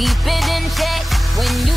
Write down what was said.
keep it in check. When you